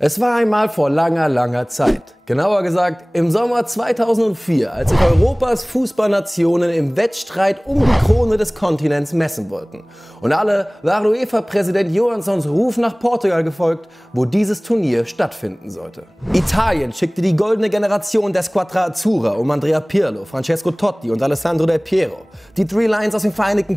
Es war einmal vor langer, langer Zeit. Genauer gesagt im Sommer 2004, als sich Europas Fußballnationen im Wettstreit um die Krone des Kontinents messen wollten. Und alle waren UEFA-Präsident Johanssons Ruf nach Portugal gefolgt, wo dieses Turnier stattfinden sollte. Italien schickte die goldene Generation der Squadra Azzurra um Andrea Pirlo, Francesco Totti und Alessandro Del Piero. Die Three Lions aus dem Vereinigten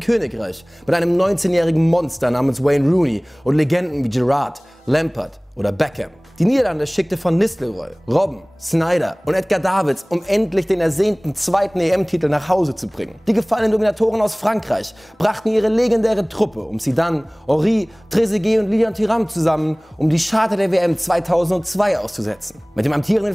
Königreich mit einem 19-jährigen Monster namens Wayne Rooney und Legenden wie Gerrard, Lampard oder Beckham. Die Niederlande schickte von Nistelrooy, Robben, Snyder und Edgar Davids, um endlich den ersehnten zweiten EM-Titel nach Hause zu bringen. Die gefallenen Dominatoren aus Frankreich brachten ihre legendäre Truppe um Zidane, Henri, Trezeguet und Lilian Thuram zusammen, um die Charter der WM 2002 auszusetzen. Mit dem amtierenden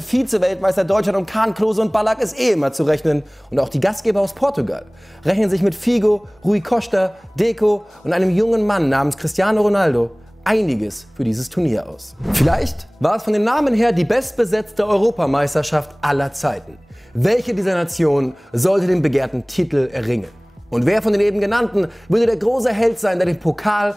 Vize-Weltmeister Deutschland um Kahn, Klose und Ballack ist eh immer zu rechnen und auch die Gastgeber aus Portugal rechnen sich mit Figo, Rui Costa, Deco und einem jungen Mann namens Cristiano Ronaldo einiges für dieses Turnier aus. Vielleicht war es von den Namen her die bestbesetzte Europameisterschaft aller Zeiten. Welche dieser Nationen sollte den begehrten Titel erringen? Und wer von den eben genannten würde der große Held sein, der den Pokal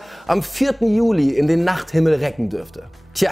am 4. Juli in den Nachthimmel recken dürfte? Tja,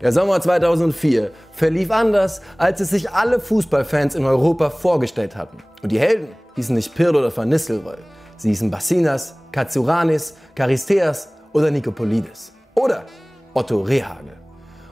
der Sommer 2004 verlief anders, als es sich alle Fußballfans in Europa vorgestellt hatten. Und die Helden hießen nicht Pirlo oder Van Nistelrooy. Sie hießen Bassinas, Katsuranis, Charisteas oder Nikopolidis oder Otto Rehagel.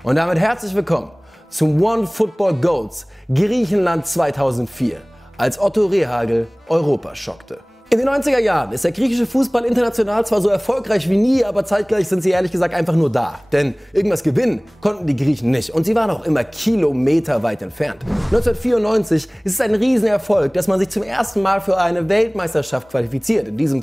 Und damit herzlich willkommen zum One Football Goats Griechenland 2004, als Otto Rehagel Europa schockte. In den 90er Jahren ist der griechische Fußball international zwar so erfolgreich wie nie, aber zeitgleich sind sie ehrlich gesagt einfach nur da. Denn irgendwas gewinnen konnten die Griechen nicht und sie waren auch immer kilometerweit entfernt. 1994 ist es ein Riesenerfolg, dass man sich zum ersten Mal für eine Weltmeisterschaft qualifiziert, in diesem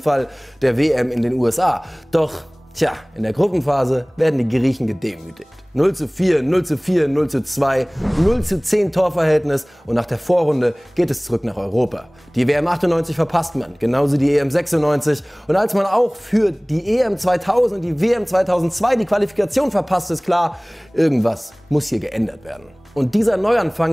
Fall der WM in den USA. Doch Tja, in der Gruppenphase werden die Griechen gedemütigt. 0 zu 4, 0 zu 4, 0 zu 2, 0 zu 10 Torverhältnis und nach der Vorrunde geht es zurück nach Europa. Die WM 98 verpasst man, genauso die EM 96 und als man auch für die EM 2000 und die WM 2002 die Qualifikation verpasst, ist klar, irgendwas muss hier geändert werden. Und dieser Neuanfang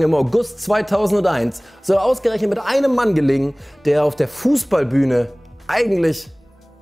im August 2001 soll ausgerechnet mit einem Mann gelingen, der auf der Fußballbühne eigentlich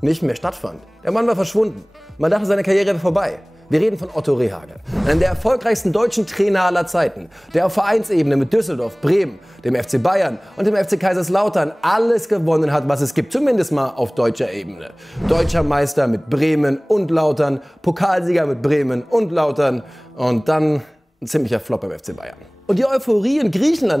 nicht mehr stattfand. Der Mann war verschwunden. Man dachte, seine Karriere wäre vorbei. Wir reden von Otto Rehagel, einem der erfolgreichsten deutschen Trainer aller Zeiten, der auf Vereinsebene mit Düsseldorf, Bremen, dem FC Bayern und dem FC Kaiserslautern alles gewonnen hat, was es gibt, zumindest mal auf deutscher Ebene. Deutscher Meister mit Bremen und Lautern, Pokalsieger mit Bremen und Lautern und dann ein ziemlicher Flop beim FC Bayern. Und die Euphorie in Griechenland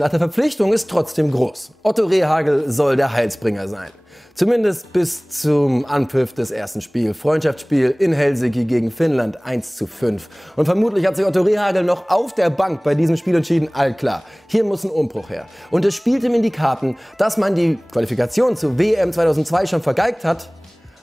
nach der Verpflichtung ist trotzdem groß. Otto Rehagel soll der Heilsbringer sein. Zumindest bis zum Anpfiff des ersten Spiels. Freundschaftsspiel in Helsinki gegen Finnland 1 zu 5. Und vermutlich hat sich Otto Rehagel noch auf der Bank bei diesem Spiel entschieden, allklar, hier muss ein Umbruch her. Und es spielt ihm in die Karten, dass man die Qualifikation zur WM 2002 schon vergeigt hat.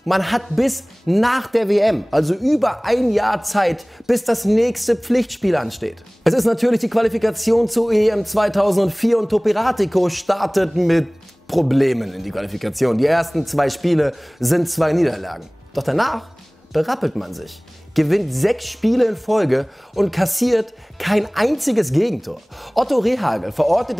Man hat bis nach der WM, also über ein Jahr Zeit, bis das nächste Pflichtspiel ansteht. Es ist natürlich die Qualifikation zur EM 2004 und Topiratico startet mit Problemen in die Qualifikation. Die ersten zwei Spiele sind zwei Niederlagen. Doch danach berappelt man sich, gewinnt sechs Spiele in Folge und kassiert kein einziges Gegentor. Otto Rehagel verortet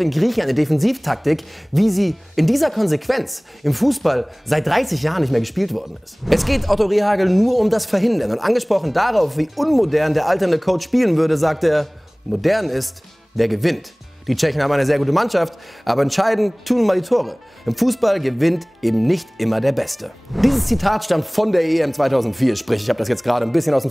den Griechen eine Defensivtaktik, wie sie in dieser Konsequenz im Fußball seit 30 Jahren nicht mehr gespielt worden ist. Es geht Otto Rehagel nur um das Verhindern und angesprochen darauf, wie unmodern der alternde Coach spielen würde, sagt er, modern ist, wer gewinnt. Die Tschechen haben eine sehr gute Mannschaft, aber entscheidend tun mal die Tore. Im Fußball gewinnt eben nicht immer der Beste. Dieses Zitat stammt von der EM 2004, sprich ich habe das jetzt gerade ein bisschen aus dem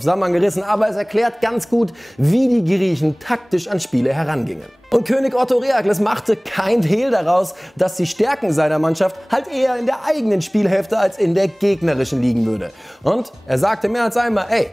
Zusammenhang gerissen, aber es erklärt ganz gut, wie die Griechen taktisch an Spiele herangingen. Und König Otto Reakles machte kein Hehl daraus, dass die Stärken seiner Mannschaft halt eher in der eigenen Spielhälfte als in der gegnerischen liegen würde. Und er sagte mehr als einmal, ey,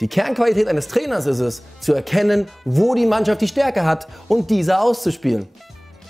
die Kernqualität eines Trainers ist es, zu erkennen, wo die Mannschaft die Stärke hat und diese auszuspielen.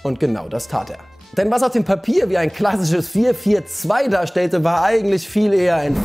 Und genau das tat er. Denn was auf dem Papier wie ein klassisches 4-4-2 darstellte, war eigentlich viel eher ein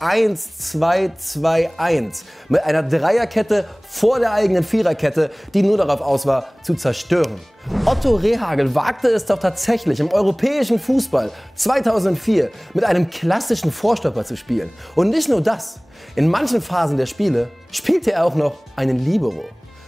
4-1-2-2-1 mit einer Dreierkette vor der eigenen Viererkette, die nur darauf aus war, zu zerstören. Otto Rehagel wagte es doch tatsächlich im europäischen Fußball 2004 mit einem klassischen Vorstopper zu spielen. Und nicht nur das, in manchen Phasen der Spiele spielte er auch noch einen Libero.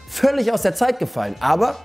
Völlig aus der Zeit gefallen, aber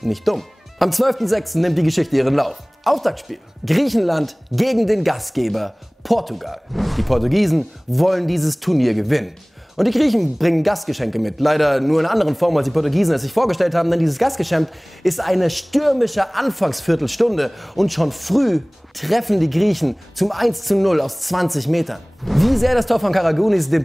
nicht dumm. Am 12.06. nimmt die Geschichte ihren Lauf. Auftaktspiel. Griechenland gegen den Gastgeber Portugal. Die Portugiesen wollen dieses Turnier gewinnen. Und die Griechen bringen Gastgeschenke mit. Leider nur in anderen Form, als die Portugiesen es sich vorgestellt haben, denn dieses Gastgeschenk ist eine stürmische Anfangsviertelstunde. Und schon früh treffen die Griechen zum 1 zu 0 aus 20 Metern. Wie sehr das Tor von Karagunis den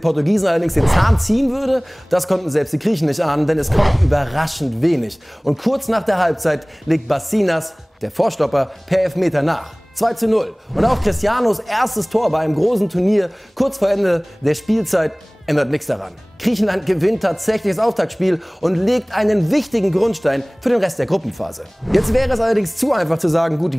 Portugiesen allerdings den Zahn ziehen würde, das konnten selbst die Griechen nicht ahnen, denn es kommt überraschend wenig. Und kurz nach der Halbzeit legt Bassinas, der Vorstopper, per Elfmeter nach. 2 zu 0. Und auch Cristianos erstes Tor bei einem großen Turnier kurz vor Ende der Spielzeit ändert nichts daran. Griechenland gewinnt tatsächlich das Auftaktspiel und legt einen wichtigen Grundstein für den Rest der Gruppenphase. Jetzt wäre es allerdings zu einfach zu sagen, gut, die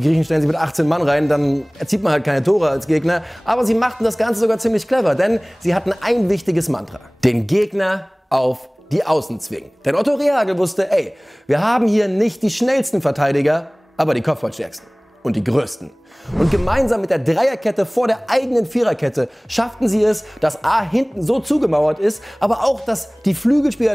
Griechen stellen sich mit 18 Mann rein, dann erzielt man halt keine Tore als Gegner. Aber sie machten das Ganze sogar ziemlich clever, denn sie hatten ein wichtiges Mantra. Den Gegner auf die Außen zwingen. Denn Otto Rehagel wusste, ey, wir haben hier nicht die schnellsten Verteidiger, aber die Kopfballstärksten und die größten. Und gemeinsam mit der Dreierkette vor der eigenen Viererkette schafften sie es, dass A hinten so zugemauert ist, aber auch, dass die Flügelspieler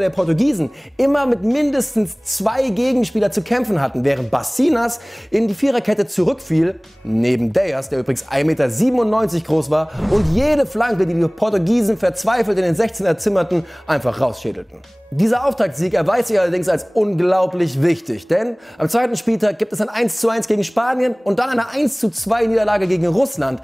der Portugiesen immer mit mindestens zwei Gegenspieler zu kämpfen hatten, während Bassinas in die Viererkette zurückfiel, neben Deas, der übrigens 1,97 Meter groß war, und jede Flanke, die die Portugiesen verzweifelt in den 16er zimmerten, einfach rausschädelten. Dieser Auftaktsieg erweist sich allerdings als unglaublich wichtig, denn am zweiten Spieltag gibt es ein 1:1 gegen Spanien und dann eine 1:2 Niederlage gegen Russland.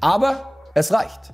Aber es reicht.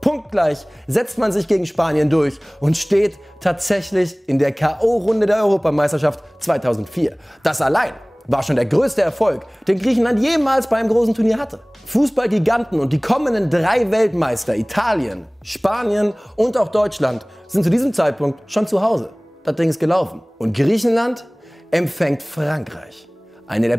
Punktgleich setzt man sich gegen Spanien durch und steht tatsächlich in der K.O.-Runde der Europameisterschaft 2004. Das allein war schon der größte Erfolg, den Griechenland jemals bei einem großen Turnier hatte. Fußballgiganten und die kommenden drei Weltmeister, Italien, Spanien und auch Deutschland, sind zu diesem Zeitpunkt schon zu Hause das Ding ist gelaufen. Und Griechenland empfängt Frankreich. Eine der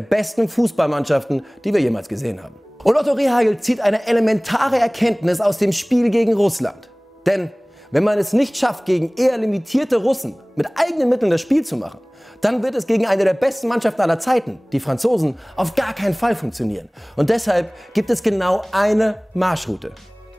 besten Fußballmannschaften, die wir jemals gesehen haben. Und Otto Rehagel zieht eine elementare Erkenntnis aus dem Spiel gegen Russland. Denn wenn man es nicht schafft, gegen eher limitierte Russen mit eigenen Mitteln das Spiel zu machen, dann wird es gegen eine der besten Mannschaften aller Zeiten, die Franzosen, auf gar keinen Fall funktionieren. Und deshalb gibt es genau eine Marschroute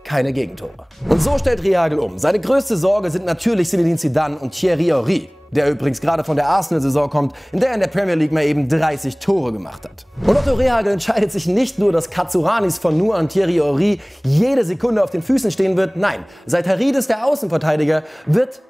keine Gegentore. Und so stellt Rehagel um. Seine größte Sorge sind natürlich Zinedine Zidane und Thierry Henry der übrigens gerade von der Arsenal-Saison kommt, in der er in der Premier League mal eben 30 Tore gemacht hat. Und Otto Rehagel entscheidet sich nicht nur, dass Katsuranis von nur an Thierry Henry jede Sekunde auf den Füßen stehen wird, nein, seit Haridis der Außenverteidiger wird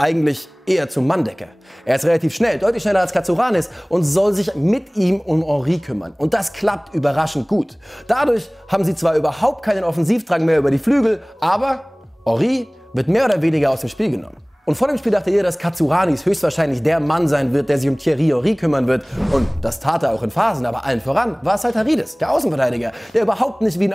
eigentlich eher zum Manndecker. Er ist relativ schnell, deutlich schneller als Katsuranis und soll sich mit ihm um Henri kümmern. Und das klappt überraschend gut. Dadurch haben sie zwar überhaupt keinen Offensivdrang mehr über die Flügel, aber Henri wird mehr oder weniger aus dem Spiel genommen. Und vor dem Spiel dachte jeder, dass Katsuranis höchstwahrscheinlich der Mann sein wird, der sich um Thierry Henry kümmern wird. Und das tat er auch in Phasen, aber allen voran war es halt Haridis, der Außenverteidiger, der überhaupt nicht wie ein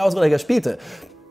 Außenverteidiger spielte.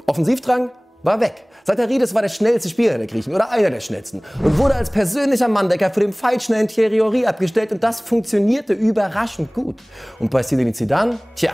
Offensivdrang war weg. Satarides war der schnellste Spieler der Griechen oder einer der schnellsten und wurde als persönlicher Manndecker für den feitschnellen Thierry Henry abgestellt und das funktionierte überraschend gut. Und bei Zinedine Zidane, tja,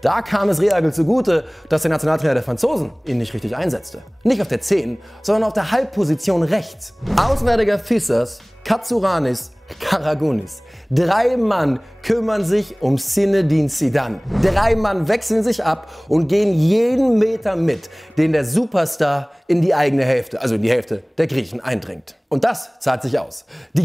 da kam es Reagel zugute, dass der Nationaltrainer der Franzosen ihn nicht richtig einsetzte. Nicht auf der 10, sondern auf der Halbposition rechts. Auswärtiger Fissers, Katsuranis, Karagunis. Drei Mann kümmern sich um Zinedine Zidane. Drei Mann wechseln sich ab und gehen jeden Meter mit, den der Superstar in die eigene Hälfte, also in die Hälfte der Griechen eindringt. Und das zahlt sich aus. Die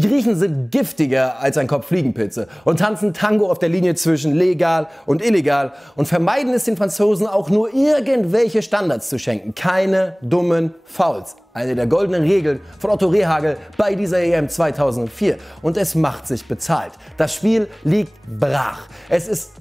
Griechen sind giftiger als ein Kopf Fliegenpilze und tanzen Tango auf der Linie zwischen legal und illegal und vermeiden es den Franzosen auch nur irgendwelche Standards zu schenken. Keine dummen Fouls eine der goldenen Regeln von Otto Rehagel bei dieser EM 2004. Und es macht sich bezahlt. Das Spiel liegt brach. Es ist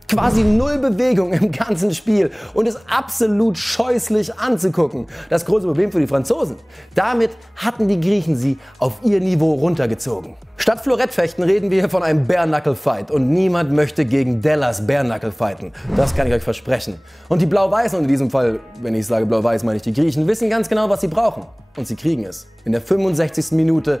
quasi null Bewegung im ganzen Spiel und ist absolut scheußlich anzugucken. Das große Problem für die Franzosen. Damit hatten die Griechen sie auf ihr Niveau runtergezogen. Statt Florettfechten reden wir hier von einem Bare-Knuckle-Fight und niemand möchte gegen Dallas Bare-Knuckle fighten. Das kann ich euch versprechen. Und die Blau-Weißen, und in diesem Fall, wenn ich sage Blau-Weiß, meine ich die Griechen, wissen ganz genau, was sie brauchen. Und sie kriegen es. In der 65. Minute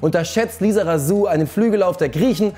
unterschätzt Lisa Razou einen Flügellauf der Griechen.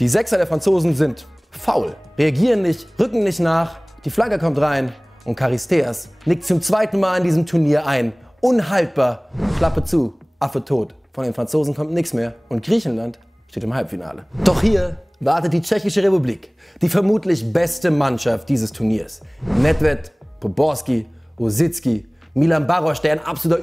Die Sechser der Franzosen sind faul, reagieren nicht, rücken nicht nach, die Flanke kommt rein und Charisteas nickt zum zweiten Mal in diesem Turnier ein. Unhaltbar. Klappe zu, Affe tot. Von den Franzosen kommt nichts mehr und Griechenland steht im Halbfinale. Doch hier wartet die Tschechische Republik, die vermutlich beste Mannschaft dieses Turniers. Nedved, Poborski, Rosicki, Milan Barosch, der in absoluter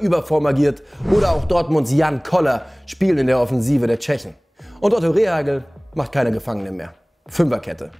Überform agiert, oder auch Dortmunds Jan Koller spielen in der Offensive der Tschechen. Und Otto Rehagel macht keine Gefangenen mehr. Fünferkette.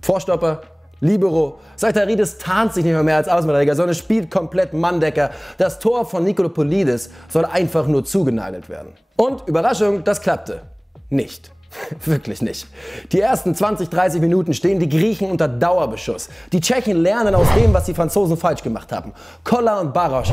Vorstopper Libero. Seitaridis tarnt sich nicht mehr, mehr als Außenverteidiger, sondern spielt komplett Manndecker. Das Tor von Nikolopolidis soll einfach nur zugenagelt werden. Und Überraschung, das klappte. Nicht. Wirklich nicht. Die ersten 20, 30 Minuten stehen die Griechen unter Dauerbeschuss. Die Tschechen lernen aus dem, was die Franzosen falsch gemacht haben. Koller und Barosch.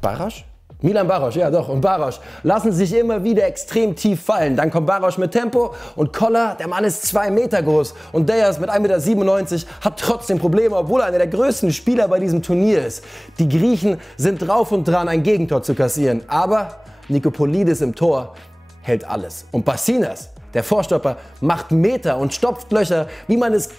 Barosch? Milan Barosch, ja doch, und Barosch lassen sich immer wieder extrem tief fallen. Dann kommt Barosch mit Tempo und Koller, der Mann ist zwei Meter groß und Deyas mit 1,97 Meter hat trotzdem Probleme, obwohl er einer der größten Spieler bei diesem Turnier ist. Die Griechen sind drauf und dran, ein Gegentor zu kassieren, aber Nikopolidis im Tor hält alles. Und Bassinas, der Vorstopper macht Meter und stopft Löcher, wie man es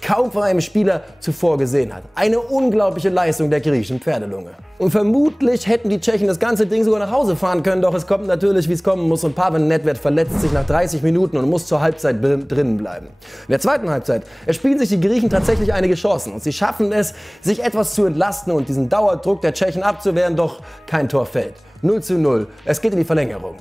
kaum von einem Spieler zuvor gesehen hat. Eine unglaubliche Leistung der griechischen Pferdelunge. Und vermutlich hätten die Tschechen das ganze Ding sogar nach Hause fahren können, doch es kommt natürlich, wie es kommen muss. Und Pavel Nedved verletzt sich nach 30 Minuten und muss zur Halbzeit drinnen bleiben. In der zweiten Halbzeit erspielen sich die Griechen tatsächlich einige Chancen und sie schaffen es, sich etwas zu entlasten und diesen Dauerdruck der Tschechen abzuwehren, doch kein Tor fällt. 0 zu 0. Es geht in die Verlängerung.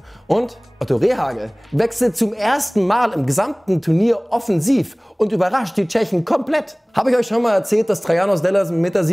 Und Otto Rehagel wechselt zum ersten Mal im gesamten Turnier offensiv und überrascht die Tschechen komplett. Habe ich euch schon mal erzählt, dass Trajanos Dellas 1,97 Meter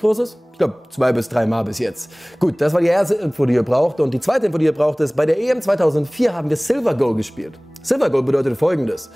groß ist? Ich glaube, zwei bis drei Mal bis jetzt. Gut, das war die erste Info, die ihr braucht. Und die zweite Info, die ihr braucht, ist, bei der EM 2004 haben wir Silver Goal gespielt. Silver Goal bedeutet folgendes.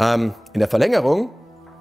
Ähm, in der Verlängerung,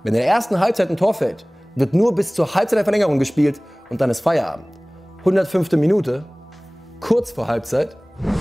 wenn in der ersten Halbzeit ein Tor fällt, wird nur bis zur Halbzeit der Verlängerung gespielt und dann ist Feierabend. 105. Minute, kurz vor Halbzeit,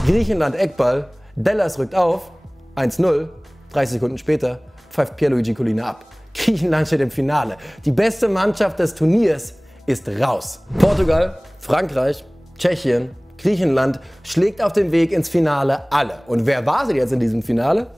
Griechenland Eckball, Dellas rückt auf, 1-0, 30 Sekunden später pfeift Pierluigi Collina ab. Griechenland steht im Finale. Die beste Mannschaft des Turniers ist raus. Portugal, Frankreich, Tschechien, Griechenland schlägt auf dem Weg ins Finale alle. Und wer war sie jetzt in diesem Finale?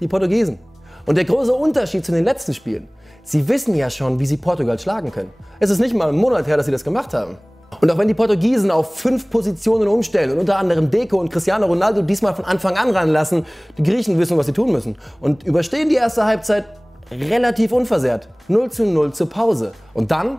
Die Portugiesen. Und der große Unterschied zu den letzten Spielen. Sie wissen ja schon, wie sie Portugal schlagen können. Es ist nicht mal ein Monat her, dass sie das gemacht haben. Und auch wenn die Portugiesen auf fünf Positionen umstellen und unter anderem Deco und Cristiano Ronaldo diesmal von Anfang an ranlassen, die Griechen wissen, was sie tun müssen und überstehen die erste Halbzeit relativ unversehrt. 0 zu 0 zur Pause. Und dann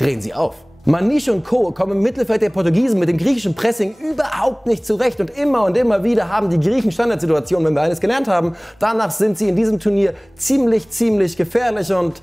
drehen sie auf. Manisch und Co. kommen im Mittelfeld der Portugiesen mit dem griechischen Pressing überhaupt nicht zurecht und immer und immer wieder haben die Griechen Standardsituationen, wenn wir eines gelernt haben. Danach sind sie in diesem Turnier ziemlich, ziemlich gefährlich und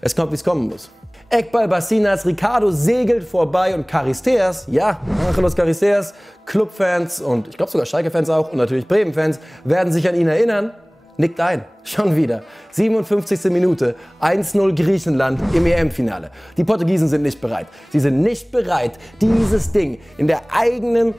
es kommt, wie es kommen muss. Eckball Bassinas, Ricardo segelt vorbei und Caristeas, ja, Angelos Caristeas, Clubfans und ich glaube sogar Schalke-Fans auch und natürlich Bremen-Fans werden sich an ihn erinnern. Nickt ein, schon wieder. 57. Minute, 1-0 Griechenland im EM-Finale. Die Portugiesen sind nicht bereit. Sie sind nicht bereit, dieses Ding in der eigenen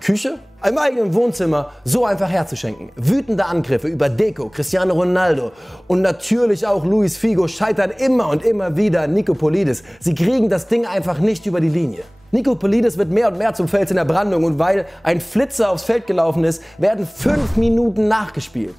Küche, im eigenen Wohnzimmer so einfach herzuschenken. Wütende Angriffe über Deco, Cristiano Ronaldo und natürlich auch Luis Figo scheitern immer und immer wieder Nikopolidis. Sie kriegen das Ding einfach nicht über die Linie. Nikopolidis wird mehr und mehr zum Fels in der Brandung und weil ein Flitzer aufs Feld gelaufen ist, werden fünf Minuten nachgespielt.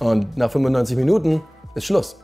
Und nach 95 Minuten ist Schluss.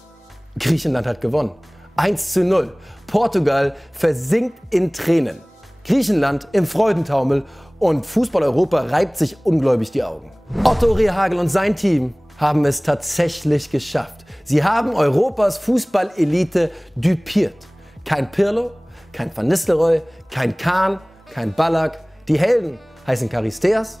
Griechenland hat gewonnen. 1 zu 0. Portugal versinkt in Tränen. Griechenland im Freudentaumel und Fußball-Europa reibt sich ungläubig die Augen. Otto Rehagel und sein Team haben es tatsächlich geschafft. Sie haben Europas Fußballelite düpiert. Kein Pirlo, kein Van Nistelrooy, kein Kahn, kein Ballack. Die Helden heißen Charisteas,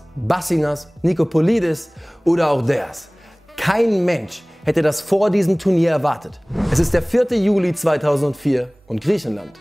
Bassinas, Nikopolidis oder auch Deas. Kein Mensch hätte das vor diesem Turnier erwartet. Es ist der 4. Juli 2004 und Griechenland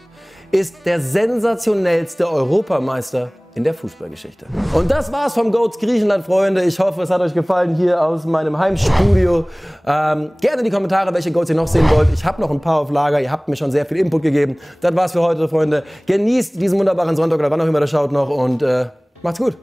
ist der sensationellste Europameister in der Fußballgeschichte. Und das war's vom Goats Griechenland, Freunde. Ich hoffe, es hat euch gefallen hier aus meinem Heimstudio. Ähm, gerne in die Kommentare, welche Goats ihr noch sehen wollt. Ich habe noch ein paar auf Lager. Ihr habt mir schon sehr viel Input gegeben. Das war's für heute, Freunde. Genießt diesen wunderbaren Sonntag oder wann auch immer ihr schaut noch und äh, macht's gut.